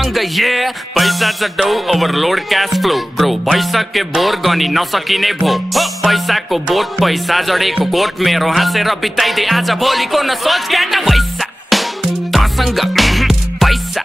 मसँग ए पैसा चटौ ओभरलोड क्यास फ्लो ब्रो भइसके बोर गनी नसकिने भो। पैसाको बोट पैसा जडेको कोट मेरो हाँसेर बिताइदे। आज भोलिको न सोच क्या पैसा। तसँग पैसा।